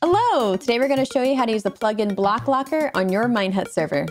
Hello! Today we're going to show you how to use the plugin Block Locker on your Minehut server.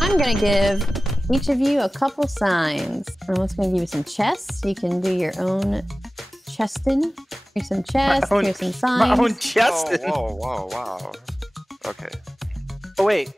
I'm going to give each of you a couple signs. I'm also going to give you some chests. You can do your own chesting. Here's some chests. own- Here's some signs. My own Oh, chest. whoa, whoa, wow. Okay. Oh wait,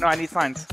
no, I need signs.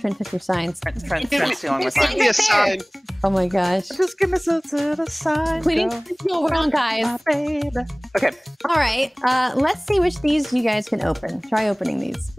Trent took your signs. Trent, Trent, Trent's stealing my It's signs. Give me a sign. Oh my gosh. Just give me some to the side. Pleading girl, no wrong, guys. my baby. Okay. All right. Uh, let's see which these you guys can open. Try opening these.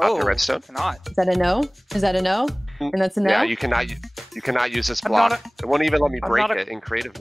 Out the redstone. Cannot. Is that a no? Is that a no? And that's a no? Yeah, you cannot. You cannot use this I'm not block. it won't even let me I'm break a- it in creative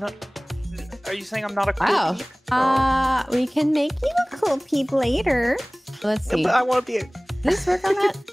mode. Are you saying I'm not a cool Wow. peep? Uh, we can make you a cool peep later. Let's Yeah, see. but I want to be. A... Does this work on that?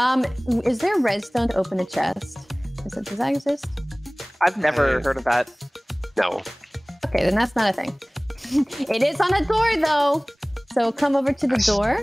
Um, is there redstone to open a chest? Is it, does that exist? I've never Uh, heard of that. No. Okay, then that's not a thing. it is on a door though. So come over to the Yes. door.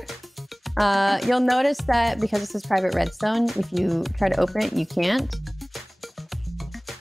Uh, you'll notice that because this is private redstone, if you try to open it, you can't.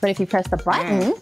But if you press the button,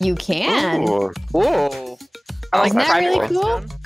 you can. Ooh. Whoa. I like Isn't that private really redstone. Pri-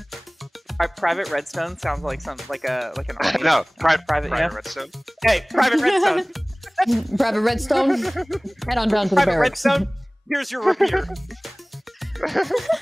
private redstone sounds like some like a like an army. no, pri- private, private yeah. redstone. Hey, private redstone. private redstone. Head on down to the private redstone. Here's your repeater.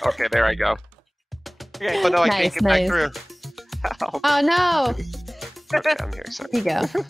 Okay, there I go. Okay. Oh no, I Nice, can't get nice. back through. All Oh no! Okay, I'm here. Sorry. Here you go.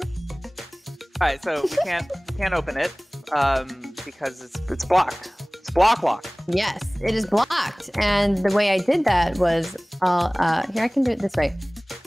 right, so we can't we can't open it um, because it's it's blocked. It's block locked. Yes, it is blocked. And the way I did that was, I'll, uh, here I can do it this way.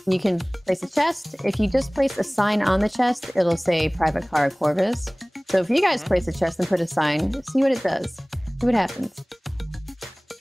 You can place a chest. If you just place a sign on the chest, it'll say Private Car Corvus. So if you guys Mhm. place a chest and put a sign, see what it does. See what happens.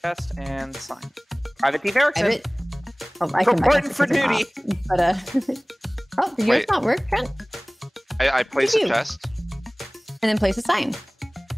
Chest and sign. Private Deef Erickson. Private. Oh, I can Reporting for duty. off, But uh, oh, did yours Wait. not work, Trent? I, I place a chest. And then place a sign.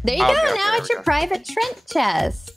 There you Okay, go. okay, now there it's your go. private Trent chest.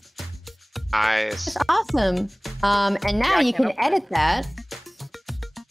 Nice. That's awesome. Um, and now Yeah, you can edit that.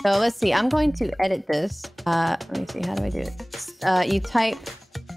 So let's see. I'm going to edit this. Uh, let me see. How do I do it? Uh, you type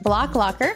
block locker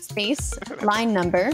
space line number.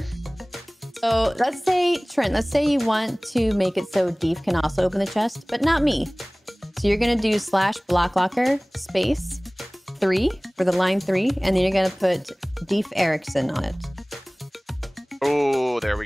So let's say Trent. Let's say you want to make it so Deef can also open the chest, but not me. So you're gonna do slash block locker space three for the line three, and then you're gonna put Deef Erickson on it.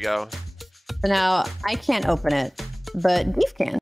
There we go. So now I can't open it, but Deef can.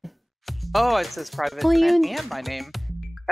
Oh, it says private Well, you- and my name.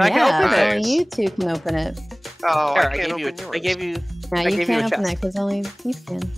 And yeah, I can open it. it. only you two can open it. Oh, Here, I I, can't gave you. open yours. I gave you. Now I you can't a open that because only Deef can.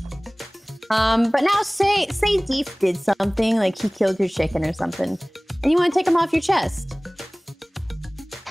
Um, but now say say Deef did something like he killed your chicken or something, and you want to take him off your chest.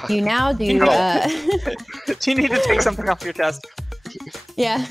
You now do. You know- Uh, Do you need to take something off your chest? yeah.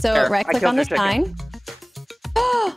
So There, right click on the your chicken. sign. you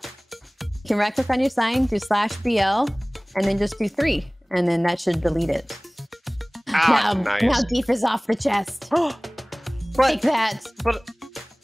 can right click on your sign, do slash BL, and then just do three, and then that should delete it. Ah, now, nice. now Deef is off the chest. Take that. but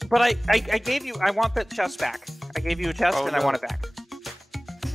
but I, I I gave you. I want that chest back. I gave you a chest Oh, and I want it back.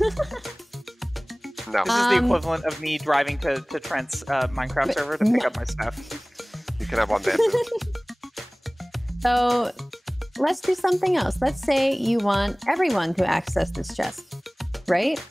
no, This is the Um, equivalent of me driving to, to Trent's uh, Minecraft server to pick up my stuff. you can have one bamboo. So let's do something else. Let's say you want everyone to access this chest, right?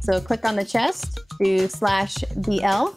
So click on the chest, do slash BL,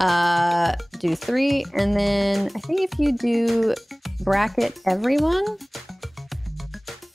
uh, do three, and then I think if you do bracket everyone,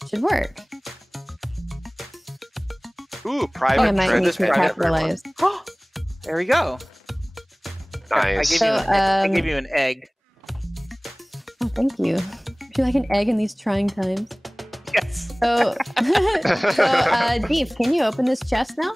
should work. Ooh, private. Oh, I might Trent need this to and private everyone. there we go. I Nice. gave So, you an, I um, gave you an egg. Oh, thank you. Would like an egg in these trying times? Yes. So, so uh, Deef, can you open this chest now?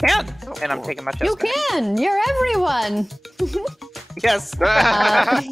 Can. Oh, and I'm taking my chest You back. can. You're everyone. Yes. Uh,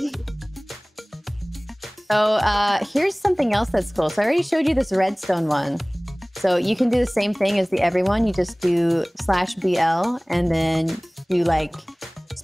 so uh, here's something else that's cool. So I already showed you this redstone one. So you can do the same thing as the everyone. You just do slash BL and then you like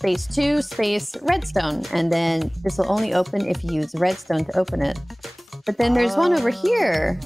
space two space redstone. And then this will only open if you use redstone to open it. But then there's one over here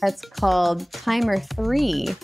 that's called timer three.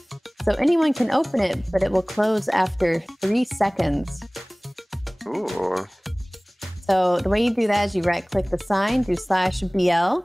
So anyone can open it, but it will close after three seconds. Ooh. So the way you do that is you right click the sign, do slash BL,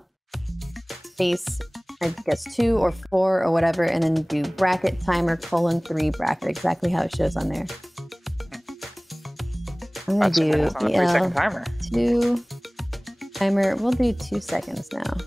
space, I guess two or four or whatever, and then do bracket timer colon three bracket, exactly how it shows on there. I'm gonna That's okay. do It's on a three second timer. two timer. We'll do two seconds now.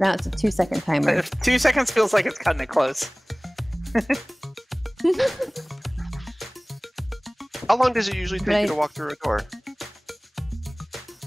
Now it's a two second timer. If two seconds feels like it's cutting it close. How long does it usually take I- you to walk through a door?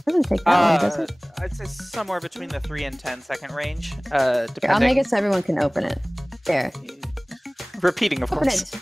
doesn't take that long, does Uh, it? I'd say somewhere between the three and ten second range, uh, Here, I'll make it so everyone can open it. There. Repeating, of Open course. it.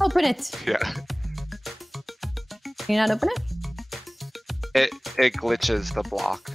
Open it. Yeah. Can you not open it? It it glitches the block.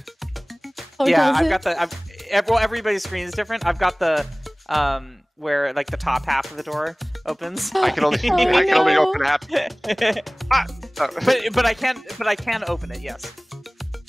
Oh, yeah, I've it? got the. I've, ev- well, everybody's screen is different. I've got the um where like the top half of the door opens. I can only Oh, I can only open half. but Ah, oh. but I can but I can open it. Yes.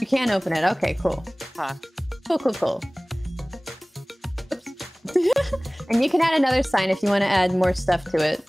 You can open it. Okay, cool. Huh. Cool, cool, cool. And you can add another sign if you want to add more stuff to it.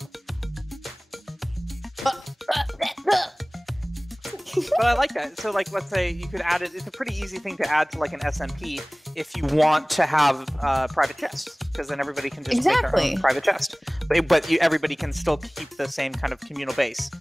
But I like that. So like let's say you could add it. It's a pretty easy thing to add to like an SMP if you want to have uh, private chests because then everybody can just make their own private chest. But, but you, everybody can still keep the same kind of communal base,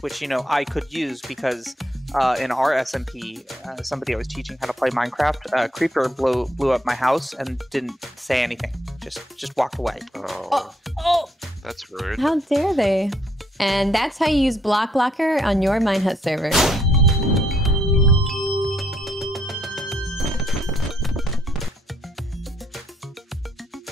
which you know I could use because uh, in our SMP, uh, somebody I was teaching how to play Minecraft, uh, creeper blew blew up my house and didn't say anything. Just just walked away. Oh, Oh, oh, that's rude. how dare they? And that's how you use Block Locker on your Minehut server.